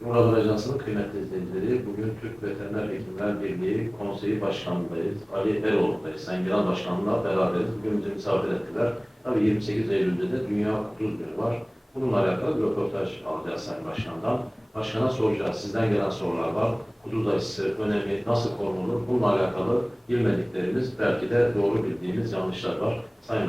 Murat Ajansı'nın kıymetli izleyicileri, bugün Türk Veteriner Hekimler Birliği Konseyi Başkanı'ndayız. Ali Eroğlu'dayız. Sayın Genel Başkan'la beraberiz. Bugün bizi misafir ettiler. Tabii 28 Eylül'de de Dünya Kuduz Günü var. Bununla alakalı bir röportaj alacağız Sayın Başkan'dan. Başkan'a soracağız. Sizden gelen sorular var. Kuduz aşısı önemi nasıl korunur? Bununla alakalı bilmediklerimiz, belki de doğru bildiğimiz yanlışlar var. Sayın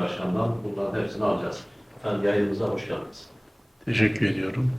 Başkan'dan bunların hepsini alacağız. Efendim yayınımıza hoş geldiniz. Teşekkür ediyorum.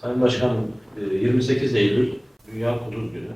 Sayın Başkanım, e, 28 Eylül Dünya Kuduz Günü.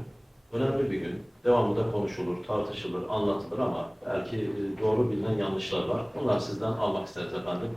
Önemli bir gün. Devamlı da konuşulur, tartışılır, anlatılır ama belki e, doğru bilinen yanlışlar var. Bunları sizden almak isteriz efendim.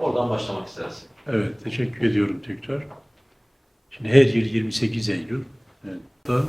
Oradan başlamak isteriz. Evet, teşekkür ediyorum tekrar. Şimdi her yıl 28 Eylül e, da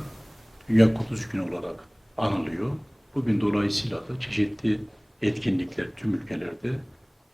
Dünya Kuduz Günü olarak anılıyor. Bugün dolayısıyla da çeşitli etkinlikler tüm ülkelerde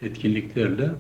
etkinliklerle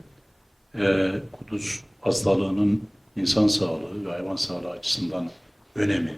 e, kuduz hastalığının insan sağlığı ve hayvan sağlığı açısından önemi,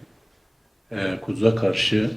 e, kuduza karşı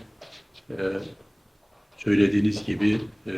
e, söylediğiniz gibi e,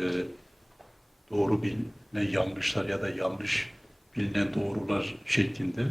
doğru bilinen yanlışlar ya da yanlış bilinen doğrular şeklinde.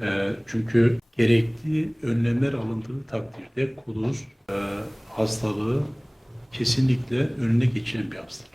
E, çünkü gerekli önlemler alındığı takdirde kuduz e, hastalığı kesinlikle önüne geçilen bir hastalık.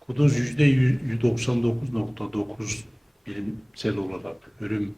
Kuduz yüzde 199.9 bilimsel olarak ölüm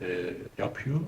e, yapıyor.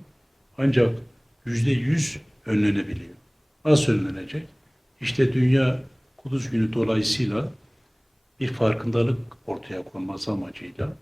Ancak yüzde 100 önlenebiliyor. Nasıl önlenecek? İşte Dünya Kuduz Günü dolayısıyla bir farkındalık ortaya konması amacıyla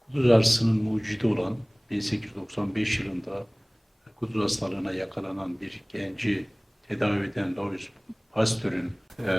kuduz arsının mucidi olan 1895 yılında kuduz hastalığına yakalanan bir genci tedavi eden Louis Pasteur'ün e,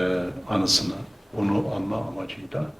anısına, onu anma amacıyla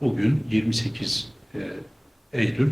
bugün 28 e, Eylül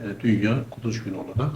e, Dünya Kuduz Günü olarak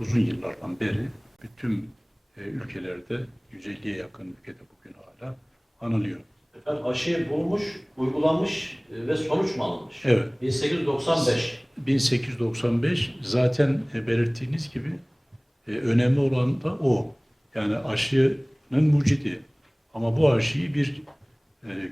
uzun yıllardan beri bütün e, ülkelerde 150'ye yakın ülkede bugün hala anılıyor. Efendim aşıyı bulmuş, uygulanmış e, ve sonuç mu alınmış? Evet. 1895. 1895 zaten e, belirttiğiniz gibi e, önemli olan da o. Yani aşının mucidi. Ama bu aşıyı bir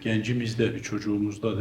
gencimizde, bir çocuğumuzda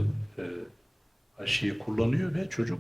aşıyı kullanıyor ve çocuk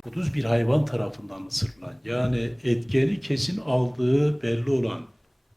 kuduz bir hayvan tarafından ısırılan yani etkeni kesin aldığı belli olan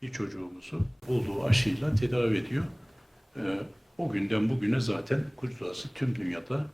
bir çocuğumuzu bulduğu aşıyla tedavi ediyor. E, o günden bugüne zaten aşısı tüm dünyada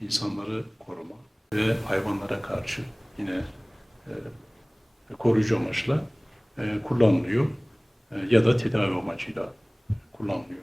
insanları koruma ve hayvanlara karşı yine e, koruyucu amaçla e, kullanılıyor e, ya da tedavi amacıyla kullanılıyor.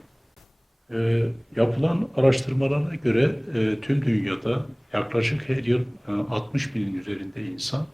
E, yapılan araştırmalara göre e, tüm dünyada yaklaşık her yıl e, 60 binin üzerinde insan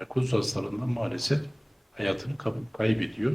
e, kuduz hastalığından maalesef hayatını kaybediyor.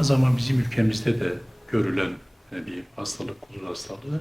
O zaman bizim ülkemizde de görülen e, bir hastalık, kuduz hastalığı.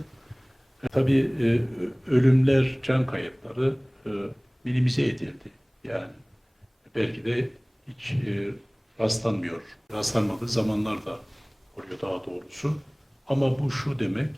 E, tabii e, ölümler, can kayıpları e, minimize edildi. Yani belki de hiç e, rastlanmıyor. Rastlanmadığı zamanlar da oluyor daha doğrusu. Ama bu şu demek,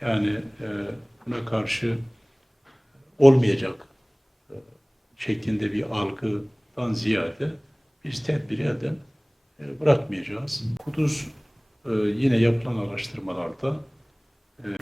yani e, buna karşı olmayacak e, şeklinde bir algıdan ziyade biz tedbiri elden e, bırakmayacağız. Kuduz e, yine yapılan araştırmalarda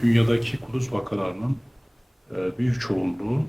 dünyadaki kuduz vakalarının büyük çoğunluğu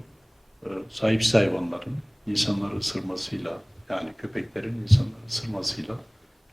sahipsiz hayvanların insanları ısırmasıyla yani köpeklerin insanları ısırmasıyla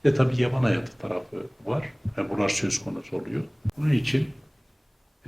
de tabii yaban hayatı tarafı var. ve bunlar söz konusu oluyor. Bunun için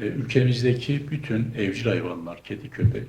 ülkemizdeki bütün evcil hayvanlar, kedi, köpek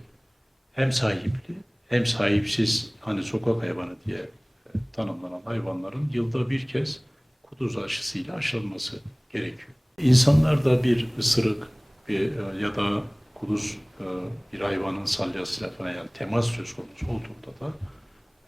hem sahipli hem sahipsiz hani sokak hayvanı diye e, tanımlanan hayvanların yılda bir kez kuduz aşısıyla aşılması gerekiyor. İnsanlar da bir ısırık bir, e, ya da kuduz e, bir hayvanın salyasıyla falan yani temas söz konusu olduğunda da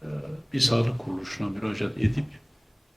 e, bir sağlık kuruluşuna müracaat edip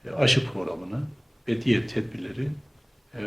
e, aşı programını ve diğer tedbirleri e,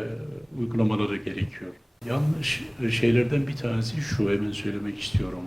uygulamaları gerekiyor. Yanlış şeylerden bir tanesi şu hemen söylemek istiyorum.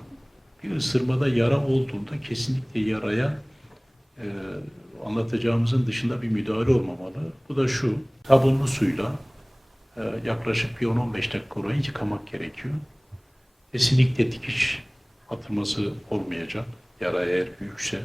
Bir ısırmada yara olduğunda kesinlikle yaraya e, anlatacağımızın dışında bir müdahale olmamalı. Bu da şu, sabunlu suyla e, yaklaşık bir 10-15 dakika orayı yıkamak gerekiyor. Kesinlikle dikiş atılması olmayacak. Yara eğer büyükse,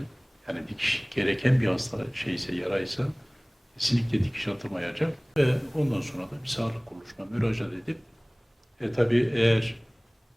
yani dikiş gereken bir hasta şeyse, yaraysa kesinlikle dikiş atılmayacak. Ve ondan sonra da bir sağlık kuruluşuna müracaat edip e, tabii eğer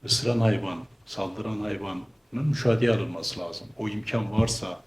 ısıran hayvan, saldıran hayvanın müşahedeye alınması lazım. O imkan varsa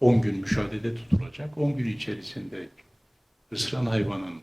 10 gün müşahede tutulacak. 10 gün içerisinde ısıran hayvanın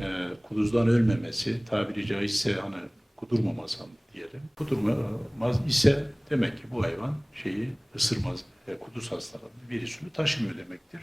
e, kuduzdan ölmemesi, tabiri caizse hani kudurmaması diyelim. Kudurmaz ise demek ki bu hayvan şeyi ısırmaz, e, kuduz hastalığı virüsünü taşımıyor demektir.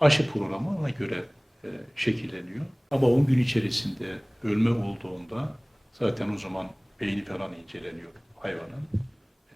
Aşı programı ona göre e, şekilleniyor. Ama 10 gün içerisinde ölme olduğunda zaten o zaman beyni falan inceleniyor hayvanın,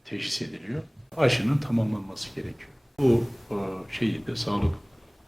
teşhis ediliyor. Aşının tamamlanması gerekiyor. Bu e, şeyi de sağlık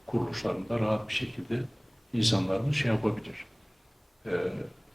kuruluşlarında rahat bir şekilde insanlarımız şey yapabilir. E,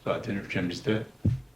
zaten ülkemizde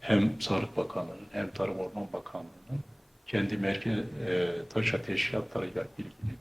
hem Sağlık Bakanlığı'nın hem Tarım Orman Bakanlığı'nın kendi merkez e, taşra teşkilatlarıyla ilgili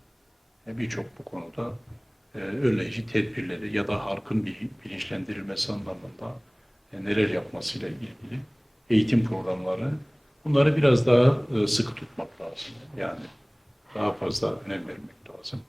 birçok bu konuda önleyici tedbirleri ya da halkın bilinçlendirilmesi anlamında neler yapmasıyla ilgili eğitim programları bunları biraz daha e, sıkı tutmak lazım. Yani daha fazla önem vermek lazım.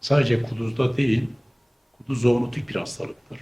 Sadece kuduzda değil, kuduz zoonotik bir hastalıktır.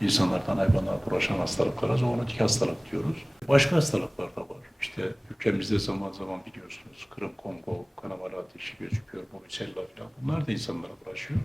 İnsanlardan hayvanlara bulaşan hastalıklara zoonotik hastalık diyoruz. Başka hastalıklar da var. İşte ülkemizde zaman zaman biliyorsunuz Kırım, Kongo, kanamalı ateşi gözüküyor, Brusella falan. Bunlar da insanlara bulaşıyor.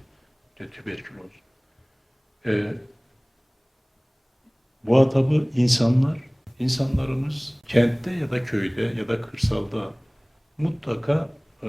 İşte tüberküloz. Ee, muhatabı insanlar, insanlarımız kentte ya da köyde ya da kırsalda mutlaka e,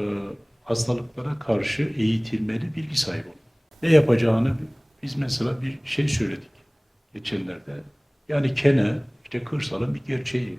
hastalıklara karşı eğitilmeli, bilgi sahibi olmalı. Ne yapacağını biz mesela bir şey söyledik geçenlerde. Yani kene, işte kırsalın bir gerçeği.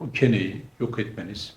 O keneyi yok etmeniz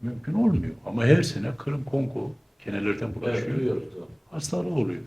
mümkün olmuyor. Ama her sene Kırım Kongo kenelerden Evet, bulaşıyor. duyuyoruz. Hastalığı oluyor.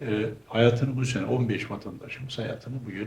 E, hayatını bu sene 15 vatandaşımız hayatını bu yıl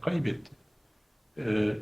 kaybetti. E,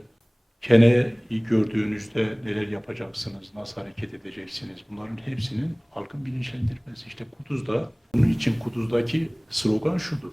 keneyi gördüğünüzde neler yapacaksınız, nasıl hareket edeceksiniz bunların hepsinin halkın bilinçlendirmesi. İşte Kuduz'da, bunun için Kuduz'daki slogan şudur.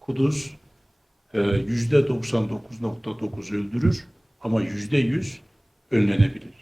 Kuduz e, yüzde 99.9 öldürür ama yüzde 100 önlenebilir.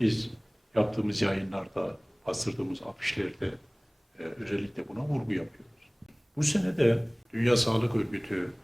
Biz yaptığımız yayınlarda, bastırdığımız afişlerde e, özellikle buna vurgu yapıyoruz. Bu sene de Dünya Sağlık Örgütü, e,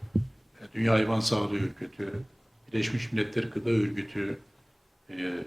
Dünya Hayvan Sağlığı Örgütü, Birleşmiş Milletler Gıda Örgütü, e,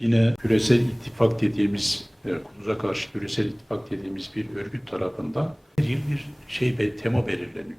yine küresel ittifak dediğimiz, e, kuduza karşı küresel ittifak dediğimiz bir örgüt tarafından her yıl bir şey be- tema belirleniyor.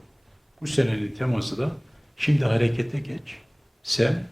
Bu senenin teması da şimdi harekete geç, sen,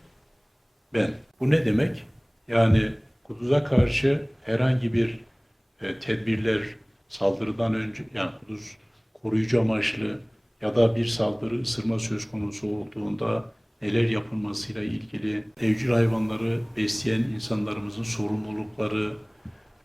ben. Bu ne demek? Yani kuduza karşı herhangi bir e, tedbirler saldırıdan önce yani kuduz koruyucu amaçlı ya da bir saldırı ısırma söz konusu olduğunda neler yapılmasıyla ilgili evcil hayvanları besleyen insanlarımızın sorumlulukları,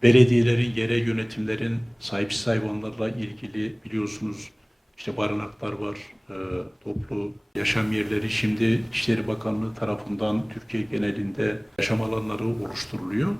belediyelerin, yerel yönetimlerin sahipsiz hayvanlarla ilgili biliyorsunuz işte barınaklar var, e, toplu yaşam yerleri. Şimdi İçişleri Bakanlığı tarafından Türkiye genelinde yaşam alanları oluşturuluyor.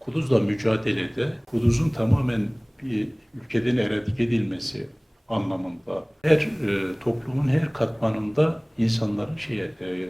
Kuduzla mücadelede, kuduzun tamamen bir ülkeden eradike edilmesi anlamında her e, toplumun her katmanında insanların şeye e,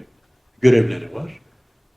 görevleri var.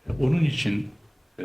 E, onun için e,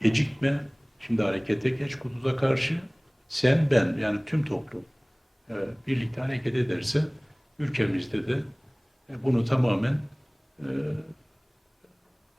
gecikme, şimdi harekete geç kuduza karşı sen ben yani tüm toplum e, birlikte hareket ederse ülkemizde de e, bunu tamamen e,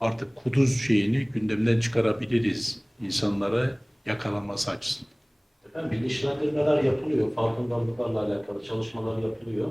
artık kuduz şeyini gündemden çıkarabiliriz insanlara yakalanması açısından. Efendim bilinçlendirmeler yapılıyor, farkındalıklarla alakalı çalışmalar yapılıyor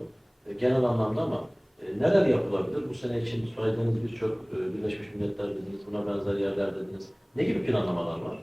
e, genel anlamda ama e, neler yapılabilir? Bu sene için söylediğiniz birçok e, Birleşmiş Milletler dediniz, buna benzer yerler dediniz. Ne gibi planlamalar var?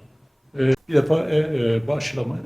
Ee, Bir defa e, e, başlama,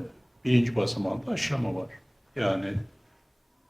birinci basamağında aşılama var. Yani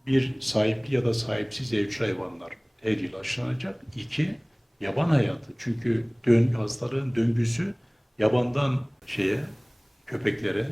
bir sahipli ya da sahipsiz evcil hayvanlar her yıl aşılanacak. İki, yaban hayatı. Çünkü dön, hastalığın döngüsü yabandan şeye, köpeklere,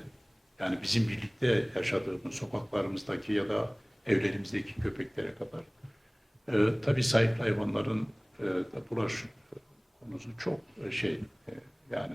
yani bizim birlikte yaşadığımız sokaklarımızdaki ya da evlerimizdeki köpeklere kadar. Ee, tabii sahipli hayvanların e, bulaş konusu çok e, şey, e, yani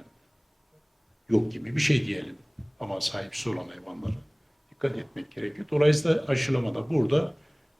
yok gibi bir şey diyelim. Ama sahipsiz olan hayvanlara dikkat etmek gerekiyor. Dolayısıyla aşılama da burada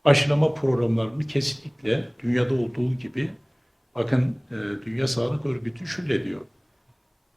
aşılama programlarını kesinlikle dünyada olduğu gibi bakın e, Dünya Sağlık Örgütü şöyle diyor.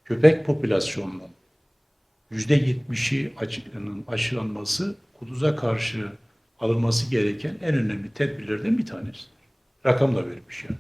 Köpek popülasyonunun yüzde yetmişi aşının aşılanması kuduza karşı alınması gereken en önemli tedbirlerden bir tanesidir. Rakam da vermiş yani.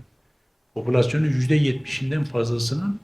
Popülasyonun yüzde yetmişinden fazlasının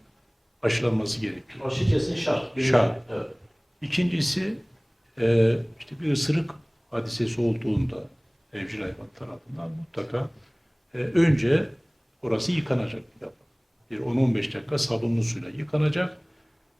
aşılanması gerekiyor. Aşı kesin şart. Şart. Evet. İkincisi e, işte bir ısırık hadisesi olduğunda evcil hayvan tarafından mutlaka e, önce orası yıkanacak bir defa. Bir 10-15 dakika sabunlu suyla yıkanacak.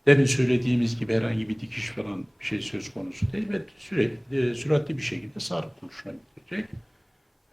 Demin söylediğimiz gibi herhangi bir dikiş falan bir şey söz konusu değil ve sürekli, e, süratli bir şekilde sağlık kuruluşuna gidecek.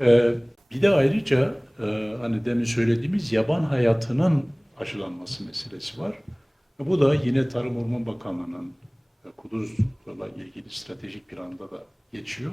Ee, bir de ayrıca e, hani demin söylediğimiz yaban hayatının aşılanması meselesi var. Bu da yine Tarım Orman Bakanlığı'nın e, kuduzla ilgili stratejik planda da geçiyor.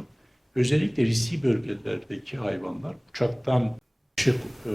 Özellikle riskli bölgelerdeki hayvanlar uçaktan aşı, e,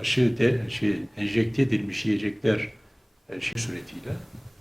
aşı de, şey, enjekte edilmiş yiyecekler e, şey suretiyle,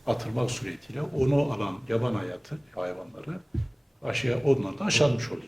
atılmak suretiyle onu alan yaban hayatı hayvanları aşıya onlar da aşılanmış oluyor.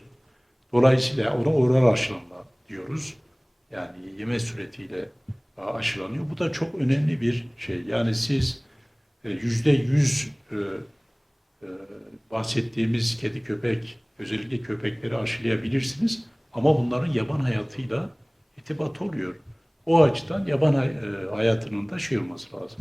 Dolayısıyla ona oral aşılanma diyoruz. Yani yeme suretiyle e, aşılanıyor. Bu da çok önemli bir şey. Yani siz e, yüzde yüz e, bahsettiğimiz kedi köpek, özellikle köpekleri aşılayabilirsiniz. Ama bunların yaban hayatıyla irtibat oluyor. O açıdan yaban hay- hayatının da şey olması lazım.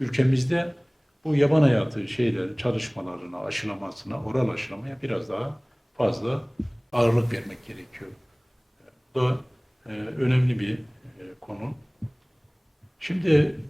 Ülkemizde bu yaban hayatı şeyler çalışmalarına, aşılamasına, oral aşılamaya biraz daha fazla ağırlık vermek gerekiyor. Bu da e, önemli bir e, konu. Şimdi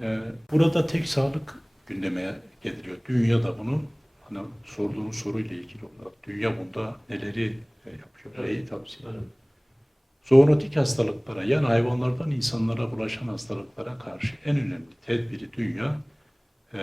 e, burada tek sağlık gündeme getiriyor. Dünya da bunu hani sorduğunuz soruyla ilgili olarak dünya bunda neleri e, yapıyor, neyi tavsiye ediyor? Zoonotik hastalıklara yani hayvanlardan insanlara bulaşan hastalıklara karşı en önemli tedbiri dünya e,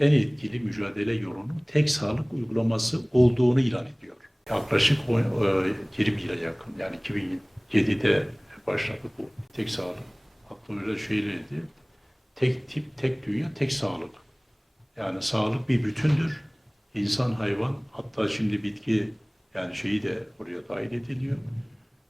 en etkili mücadele yolunun tek sağlık uygulaması olduğunu ilan ediyor. Yaklaşık o- e, 20 yıla yakın yani 2007'de başladı bu tek sağlık. Hatta öyle şeylerdi. Tek tip, tek dünya, tek sağlık. Yani sağlık bir bütündür. İnsan, hayvan, hatta şimdi bitki yani şeyi de buraya dahil ediliyor.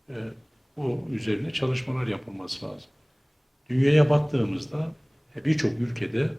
E, bu üzerine çalışmalar yapılması lazım. Dünyaya baktığımızda e, birçok ülkede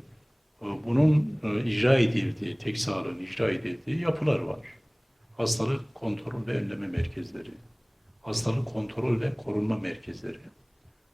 e, bunun e, icra edildiği, tek sağlığın icra edildiği yapılar var. Hastalık kontrol ve önleme merkezleri, hastalık kontrol ve korunma merkezleri.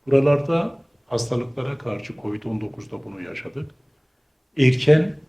Buralarda hastalıklara karşı COVID-19'da bunu yaşadık. Erken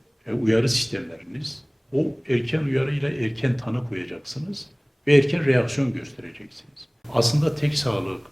uyarı sistemleriniz, o erken uyarıyla erken tanı koyacaksınız ve erken reaksiyon göstereceksiniz. Aslında tek sağlık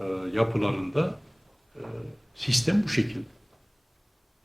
e, yapılarında e, sistem bu şekilde.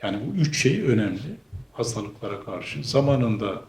Yani bu üç şey önemli hastalıklara karşı. Zamanında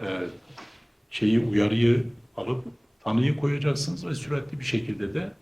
e, şeyi uyarıyı alıp tanıyı koyacaksınız ve süratli bir şekilde de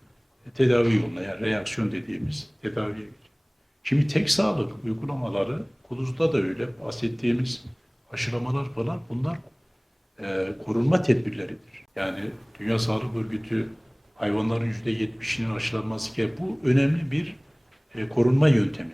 tedavi yoluna yani reaksiyon dediğimiz tedaviye gidiyor. Şimdi tek sağlık uygulamaları kuduzda da öyle bahsettiğimiz aşılamalar falan bunlar e, korunma tedbirleridir. Yani Dünya Sağlık Örgütü hayvanların yüzde yetmişinin aşılanması ki bu önemli bir e, korunma yöntemi.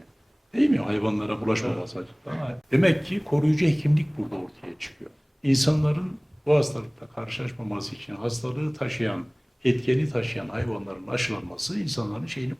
Değil mi? Hayvanlara bulaşmaması açısından. Demek ki koruyucu hekimlik burada ortaya çıkıyor. İnsanların bu hastalıkla karşılaşmaması için hastalığı taşıyan, etkeni taşıyan hayvanların aşılanması insanların şeyini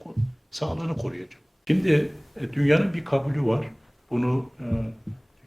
sağlığını koruyacak. Şimdi e, dünyanın bir kabulü var. Bunu e,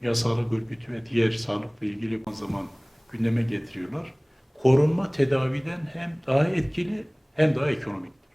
Dünya Sağlık Örgütü ve diğer sağlıkla ilgili zaman gündeme getiriyorlar. Korunma tedaviden hem daha etkili hem daha ekonomiktir.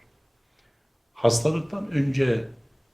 Hastalıktan önce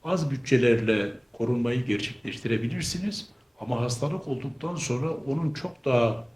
az bütçelerle korunmayı gerçekleştirebilirsiniz ama hastalık olduktan sonra onun çok daha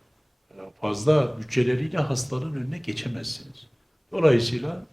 e, fazla bütçeleriyle hastalığın önüne geçemezsiniz. Dolayısıyla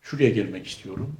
şuraya gelmek istiyorum.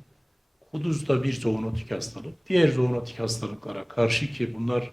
Kuduzda bir zoonotik hastalık, diğer zoonotik hastalıklara karşı ki bunlar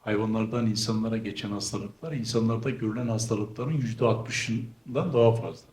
hayvanlardan insanlara geçen hastalıklar, insanlarda görülen hastalıkların yüzde altmışından daha fazla.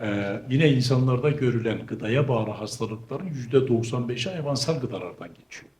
Ee, yine insanlarda görülen gıdaya bağlı hastalıkların yüzde 95'i hayvansal gıdalardan geçiyor.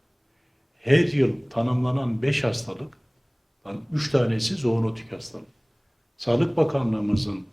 Her yıl tanımlanan 5 hastalıktan 3 tanesi zoonotik hastalık. Sağlık Bakanlığımızın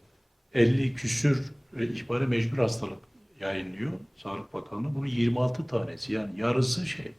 50 küsür e, ihbari mecbur hastalık yayınlıyor. Sağlık Bakanlığı bunun 26 tanesi yani yarısı şey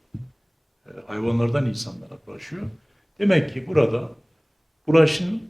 hayvanlardan insanlara bulaşıyor. Demek ki burada bulaşın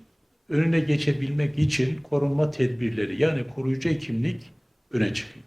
önüne geçebilmek için korunma tedbirleri yani koruyucu hekimlik öne çıkıyor.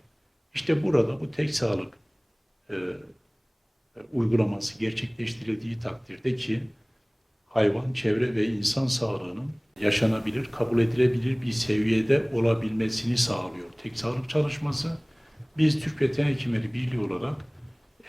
İşte burada bu tek sağlık e, e, uygulaması gerçekleştirildiği takdirde ki hayvan, çevre ve insan sağlığının yaşanabilir, kabul edilebilir bir seviyede olabilmesini sağlıyor. Tek sağlık çalışması biz Türk Veteriner Hekimleri Birliği olarak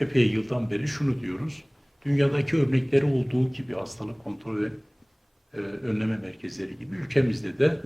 epey yıldan beri şunu diyoruz. Dünyadaki örnekleri olduğu gibi hastalık kontrol ve e, önleme merkezleri gibi ülkemizde de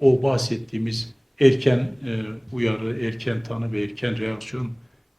o bahsettiğimiz erken e, uyarı, erken tanı ve erken reaksiyon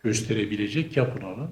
gösterebilecek yapıların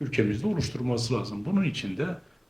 ülkemizde oluşturulması lazım. Bunun için de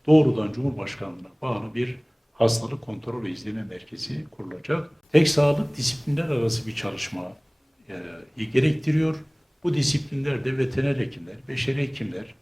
doğrudan Cumhurbaşkanlığına bağlı bir hastalık kontrol ve izleme merkezi kurulacak. Tek sağlık disiplinler arası bir çalışma e, gerektiriyor. Bu disiplinlerde veteriner hekimler, beşeri hekimler,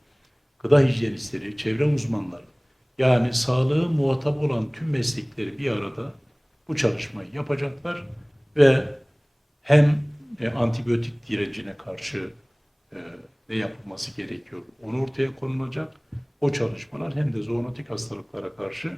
gıda hijyenistleri, çevre uzmanları yani sağlığı muhatap olan tüm meslekleri bir arada bu çalışmayı yapacaklar ve hem e, antibiyotik direncine karşı e, ne yapılması gerekiyor onu ortaya konulacak. O çalışmalar hem de zoonotik hastalıklara karşı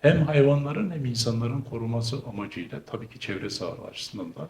hem hayvanların hem insanların koruması amacıyla tabii ki çevre sağlığı açısından da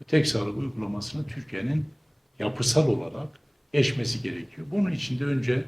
bu tek sağlık uygulamasını Türkiye'nin yapısal olarak geçmesi gerekiyor. Bunun için de önce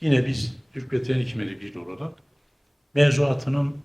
yine biz Türk Veteriner Hekimleri Birliği olarak mevzuatının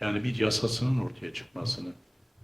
yani bir yasasının ortaya çıkmasını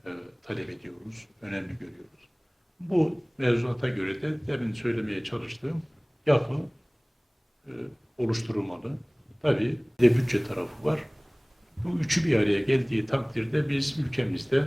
e, talep ediyoruz, önemli görüyoruz. Bu mevzuata göre de demin söylemeye çalıştığım yapı e, oluşturulmalı. Tabii de bütçe tarafı var. Bu üçü bir araya geldiği takdirde biz ülkemizde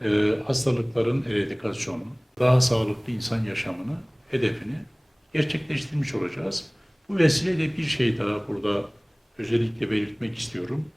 e, hastalıkların eradikasyonu, daha sağlıklı insan yaşamını, hedefini gerçekleştirmiş olacağız. Bu vesileyle bir şey daha burada özellikle belirtmek istiyorum.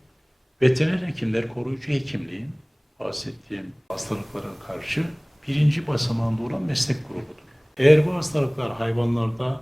Veteriner hekimler koruyucu hekimliğin bahsettiğim hastalıklara karşı birinci basamağında olan meslek grubudur. Eğer bu hastalıklar hayvanlarda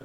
e,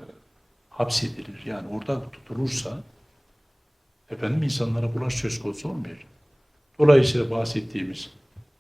hapsedilir yani orada tutulursa efendim insanlara bulaş söz konusu olmayacak. Dolayısıyla bahsettiğimiz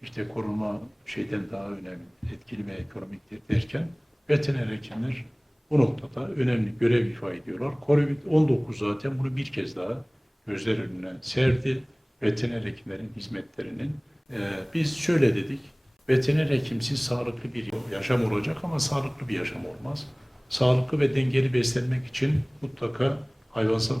işte korunma şeyden daha önemli, etkili ve ekonomiktir derken veteriner hekimler bu noktada önemli görev ifade ediyorlar. Covid-19 zaten bunu bir kez daha gözler önüne serdi. Veteriner hekimlerin hizmetlerinin. Ee, biz şöyle dedik, veteriner hekimsiz sağlıklı bir yaşam olacak ama sağlıklı bir yaşam olmaz. Sağlıklı ve dengeli beslenmek için mutlaka hayvansal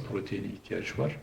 proteine ihtiyaç var.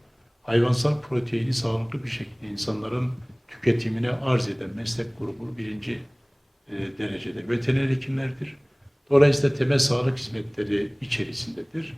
Hayvansal proteini sağlıklı bir şekilde insanların tüketimine arz eden meslek grubu birinci e, derecede veteriner hekimlerdir. Dolayısıyla temel sağlık hizmetleri içerisindedir.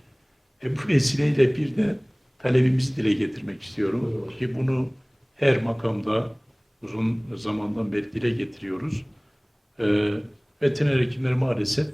E, bu vesileyle bir de talebimizi dile getirmek istiyorum ki bunu her makamda uzun zamandan beri dile getiriyoruz. E, veteriner hekimleri maalesef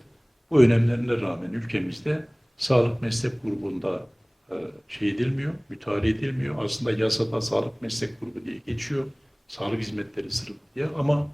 bu önemlerine rağmen ülkemizde sağlık meslek grubunda e, şey edilmiyor, müteala edilmiyor. Aslında yasada sağlık meslek grubu diye geçiyor. Sağlık hizmetleri sınıfı diye ama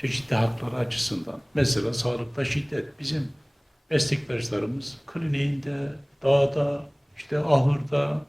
çeşitli hakları açısından. Mesela sağlıkta şiddet. Bizim meslektaşlarımız kliniğinde, dağda, işte ahırda,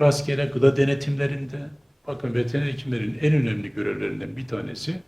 rastgele gıda denetimlerinde. Bakın veteriner hekimlerin en önemli görevlerinden bir tanesi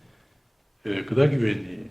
e, gıda güvenliği.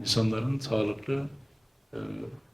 İnsanların sağlıklı, e,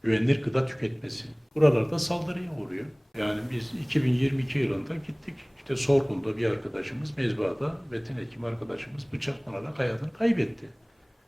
güvenilir gıda tüketmesi. Buralarda saldırıya uğruyor. Yani biz 2022 yılında gittik. İşte Sorgun'da bir arkadaşımız, mezbahada veteriner hekim arkadaşımız bıçaklanarak hayatını kaybetti.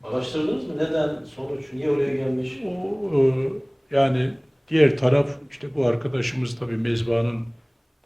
Araştırdınız mı? Neden? Sonuç? Niye oraya gelmiş? O e, yani diğer taraf işte bu arkadaşımız tabii mezbahanın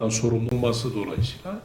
sorumlu olması dolayısıyla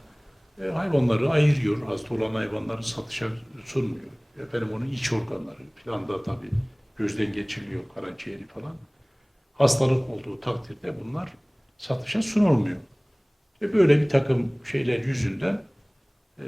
e, hayvanları ayırıyor. Hasta olan hayvanları satışa sunmuyor. Efendim onun iç organları falan da tabii gözden geçiriliyor karaciğeri falan. Hastalık olduğu takdirde bunlar satışa sunulmuyor. Ve böyle bir takım şeyler yüzünden e,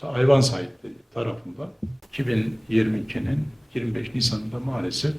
hayvan sahipleri tarafından 2022'nin 25 Nisan'ında maalesef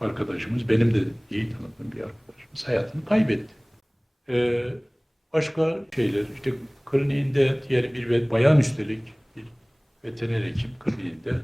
arkadaşımız, benim de iyi tanıdığım bir arkadaşımız hayatını kaybetti. Ee, başka şeyler, işte kliniğinde diğer bir bayan üstelik bir veteriner hekim kliniğinde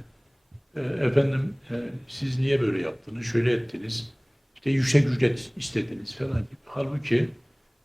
e, efendim e, siz niye böyle yaptınız, şöyle ettiniz, işte yüksek ücret istediniz falan gibi. Halbuki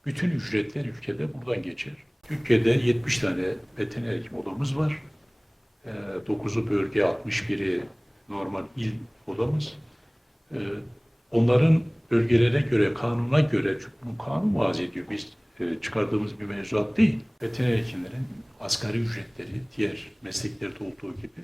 bütün ücretler ülkede buradan geçer. Türkiye'de 70 tane veteriner hekim odamız var. Ee, 9'u bölge, 61'i normal il odamız. Ee, onların bölgelere göre, kanuna göre, çünkü bu kanun vaaz ediyor. Biz e, çıkardığımız bir mevzuat değil. Veteriner hekimlerin asgari ücretleri diğer mesleklerde olduğu gibi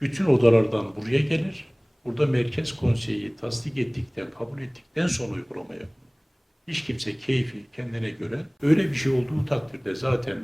bütün odalardan buraya gelir. Burada merkez konseyi tasdik ettikten, kabul ettikten sonra uygulamaya. Hiç kimse keyfi kendine göre öyle bir şey olduğu takdirde zaten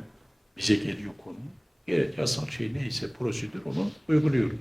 bize geliyor konu. Gerek yasal şey neyse prosedür onu uyguluyoruz.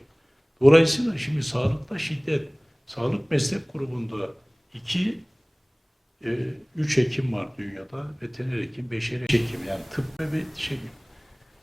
Dolayısıyla şimdi sağlıkta şiddet, sağlık meslek grubunda iki e, üç hekim var dünyada. Veteriner hekim, beşer hekim yani tıp ve hekim.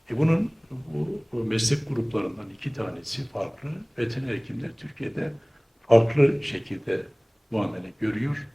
E bunun bu, bu meslek gruplarından iki tanesi farklı. Veteriner hekimler Türkiye'de farklı şekilde muamele görüyor.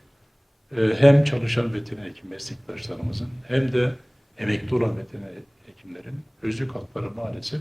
E, hem çalışan veteriner hekim meslektaşlarımızın hem de emekli olan veteriner hekimlerin özlük hakları maalesef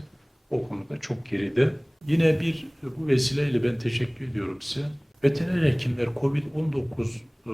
o konuda çok geride. Yine bir bu vesileyle ben teşekkür ediyorum size. Veteriner hekimler COVID-19 e,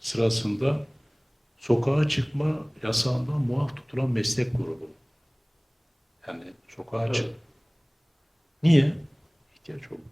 sırasında sokağa çıkma yasağından muaf tutulan meslek grubu. Yani sokağa Evet. çık. Niye? İhtiyaç olmuş.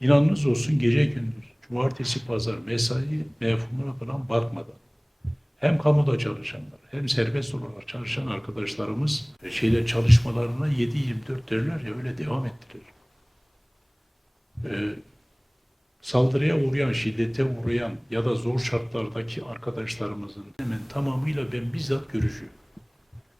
İnanınız olsun gece gündüz, cumartesi pazar mesai mefhumuna falan bakmadan hem kamuda çalışanlar hem serbest olarak çalışan arkadaşlarımız şeyle çalışmalarına 7-24 derler ya öyle devam ettiler. Ee, saldırıya uğrayan, şiddete uğrayan ya da zor şartlardaki arkadaşlarımızın hemen tamamıyla ben bizzat görüşüyorum.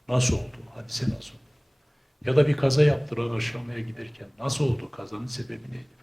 Nasıl oldu? Hadise nasıl oldu? Ya da bir kaza yaptılar aşamaya giderken nasıl oldu? Kazanın sebebi neydi.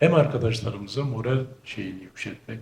Hem arkadaşlarımıza moral şeyini yükseltmek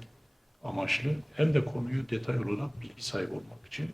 amaçlı hem de konuyu detay olarak bilgi sahibi olmak için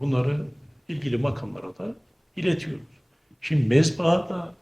bunları ilgili makamlara da iletiyoruz. Şimdi mezbahada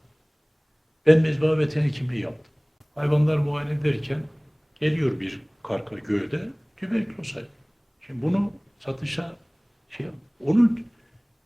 ben mezbaha veteriner hekimliği yaptım. Hayvanlar muayene ederken geliyor bir karka göğde tüberküloz. Şimdi bunu satışa şey onun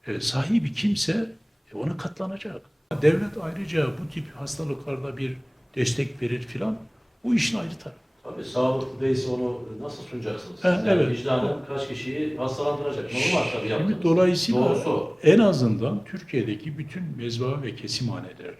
e, sahibi kimse e, ona katlanacak. Devlet ayrıca bu tip hastalıklarda bir destek verir filan. Bu işin ayrı tarafı. Tabii sağlıklı değilse onu nasıl sunacaksınız? Ha, Yani evet. Vicdanen kaç kişiyi hastalandıracak? Normal tabii Şimdi yaptığınız. dolayısıyla Doğrusu en azından Türkiye'deki bütün mezba ve kesimhaneler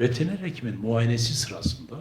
veteriner hekimin muayenesi sırasında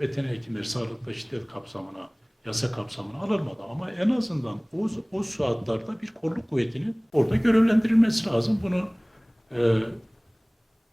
veteriner hekimler sağlıkta şiddet kapsamına, yasa kapsamına alınmadı ama en azından o, o saatlerde bir kolluk kuvvetinin orada görevlendirilmesi lazım. Bunu e,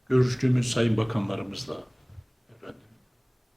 görüştüğümüz sayın bakanlarımızla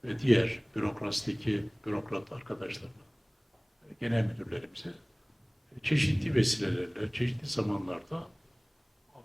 ve diğer bürokrasideki bürokrat arkadaşlarla, genel müdürlerimize çeşitli vesilelerle, çeşitli zamanlarda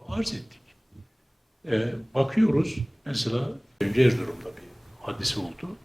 arz ettik. Ee, bakıyoruz, mesela önce Erzurum'da bir hadise oldu.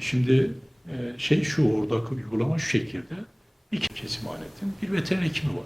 Şimdi e, şey şu, oradaki uygulama şu şekilde, iki kesimhanetin bir veteriner hekimi var.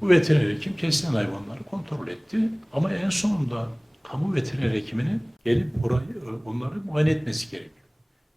Bu veteriner hekim kesilen hayvanları kontrol etti ama en sonunda kamu veteriner hekiminin gelip orayı, e, onları muayene etmesi gerekiyor.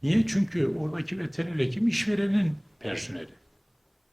Niye? Çünkü oradaki veteriner hekim işverenin personeli.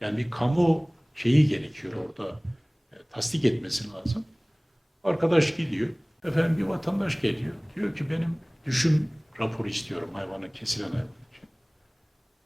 Yani bir kamu şeyi gerekiyor orada. E, tasdik etmesi lazım. Arkadaş gidiyor. Efendim bir vatandaş geliyor. Diyor ki benim düşüm raporu istiyorum hayvanın kesilen hayvan için.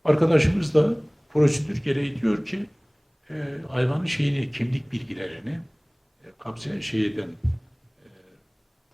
Arkadaşımız da prosedür gereği diyor ki e, hayvanın şeyini, kimlik bilgilerini e, kapsayan şeyden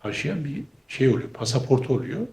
taşıyan bir şey oluyor, pasaport oluyor.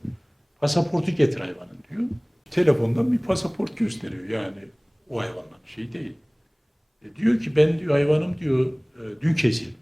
Pasaportu getir hayvanın diyor. Telefondan bir pasaport gösteriyor yani o hayvanın şey değil. E, diyor ki ben diyor hayvanım diyor e, dün kesildi.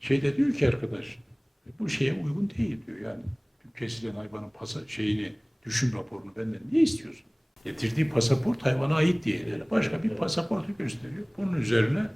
Şeyde diyor ki arkadaş e, bu şeye uygun değil diyor yani. Dün kesilen hayvanın pasa, şeyini düşüm raporunu benden niye istiyorsun? Getirdiği pasaport hayvana ait diye yani başka bir pasaportu gösteriyor. Bunun üzerine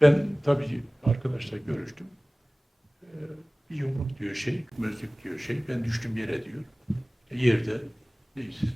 ben tabii arkadaşla görüştüm. Ee, bir yumruk diyor şey, mözlük diyor şey, ben düştüm yere diyor. Yerde neyse.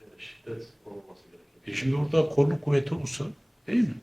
Yani şiddet olması gerekiyor. E şimdi orada kolluk kuvveti olsa değil mi?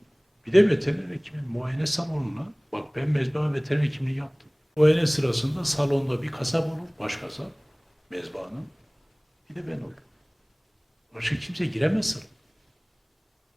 Bir de veteriner hekimin muayene salonuna, bak ben mezba veteriner hekimliği yaptım. Muayene sırasında salonda bir kasap olur, baş kasap, mezbanın. Bir de ben olurum. Başka kimse giremez salona.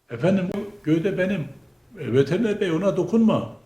Efendim bu gövde benim, e, veteriner bey ona dokunma.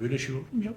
Böyle şey olur mu ya?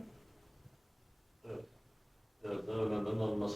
Biraz daha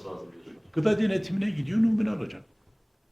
lazım diyorsunuz. Gıda denetimine gidiyor numune alacak.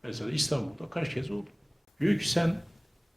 Mesela İstanbul'da kaç kez oldu. Diyor ki sen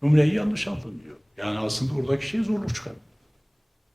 numuneyi yanlış aldın diyor. Yani aslında oradaki şey zorluk çıkar.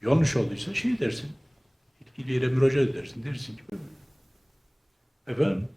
Yanlış olduysa şey dersin. İlgili yere müracaat edersin. Dersin ki böyle. Efendim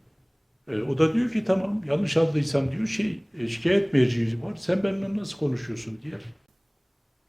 e, o da diyor ki tamam yanlış aldıysam diyor şey e, şikayet merciği var. Sen benimle nasıl konuşuyorsun diye.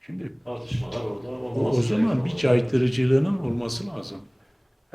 Şimdi Tartışmalar orada o, o zaman bir caydırıcılığının olması lazım.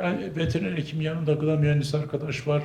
Yani veteriner hekim yanında gıda mühendisi arkadaş var.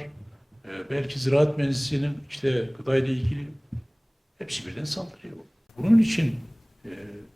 Ee, belki ziraat mühendisinin işte gıda ile ilgili hepsi birden saldırıyor. Bunun için e,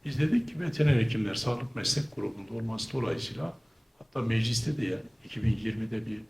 biz dedik ki veteriner hekimler sağlık meslek grubunda olması dolayısıyla hatta mecliste de ya 2020'de bir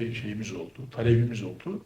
e, şeyimiz oldu, talebimiz oldu.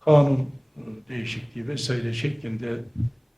kanun e, değişikliği vesaire şeklinde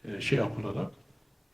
e, şey yapılarak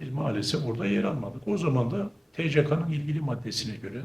biz maalesef orada yer almadık. O zaman da TCK'nın ilgili maddesine göre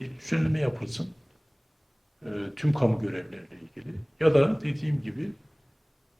bir düzenleme yapılsın. E, tüm kamu görevleriyle ilgili. Ya da dediğim gibi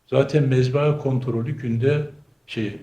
zaten mezba kontrolü günde şey e,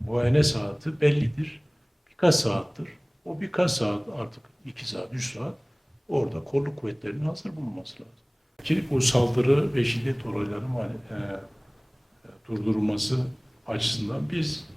muayene saati bellidir. Birkaç saattir. O birkaç saat artık iki saat, üç saat orada kolluk kuvvetlerinin hazır bulunması lazım. Ki bu saldırı ve şiddet olaylarının mani- e, e, durdurulması açısından biz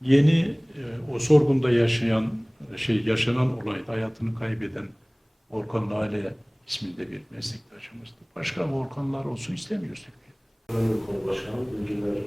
yeni e, o sorgunda yaşayan şey yaşanan olayda hayatını kaybeden Volkan Lale isminde bir meslektaşımızdı. Başka volkanlar olsun istemiyoruz Türkiye'de. Bir konu başkanım. Bilgiler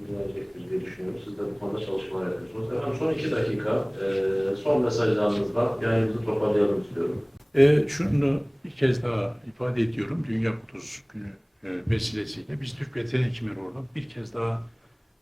ilgilenecektir diye düşünüyorum. Siz de bu konuda çalışmalar yapıyorsunuz. Efendim son iki dakika e, son mesajlarınızla yayınımızı toparlayalım istiyorum. E, şunu bir kez daha ifade ediyorum. Dünya Kudüs Günü e, vesilesiyle biz Türk veteriner hekimleri olarak bir kez daha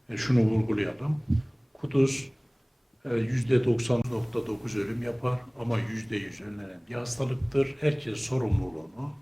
e, şunu vurgulayalım. Kudüs yüzde %90.9 ölüm yapar ama yüzde yüz önlenen bir hastalıktır. Herkes sorumluluğunu,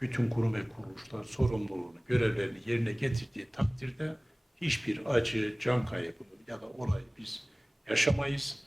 bütün kurum ve kuruluşlar sorumluluğunu, görevlerini yerine getirdiği takdirde hiçbir acı, can kaybı ya da olay biz yaşamayız.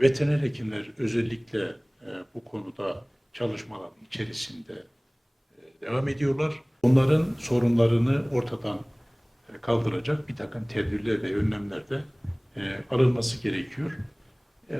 Veteriner hekimler özellikle e, bu konuda çalışmalar içerisinde e, devam ediyorlar. Onların sorunlarını ortadan e, kaldıracak bir takım tedbirler ve önlemler de e, alınması gerekiyor. E,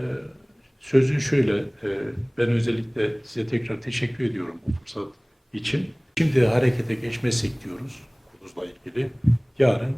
sözü şöyle, e, ben özellikle size tekrar teşekkür ediyorum bu fırsat için. Şimdi harekete geçmezsek diyoruz Kuduz'la ilgili. Yarın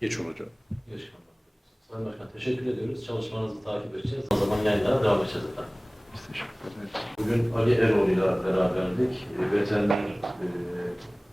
geç olacak. Yaşam. Sayın Başkan teşekkür ediyoruz. Çalışmanızı takip edeceğiz. O zaman yayınlara devam edeceğiz efendim. Biz teşekkür ederiz. Bugün Ali Erol ile beraberdik. E, Veteriner e,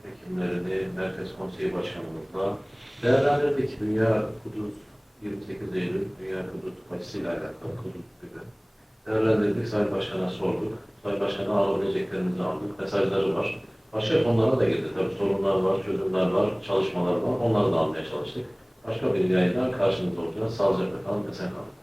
hekimlerini Merkez Konseyi Başkanımızla değerlendirdik. Dünya Kudüs 28 Eylül Dünya Kudüs açısıyla alakalı Kudüs gibi. Değerlendirdik. Sayın Başkan'a sorduk. Sayın Başkan'a alabileceklerimizi aldık. Mesajları var. Başka konulara da girdi. Tabii sorunlar var, çözümler var, çalışmalar var. Onları da almaya çalıştık. Başka bir yayından karşınızda olacağız. Sağlıcakla kalın, esen kalın.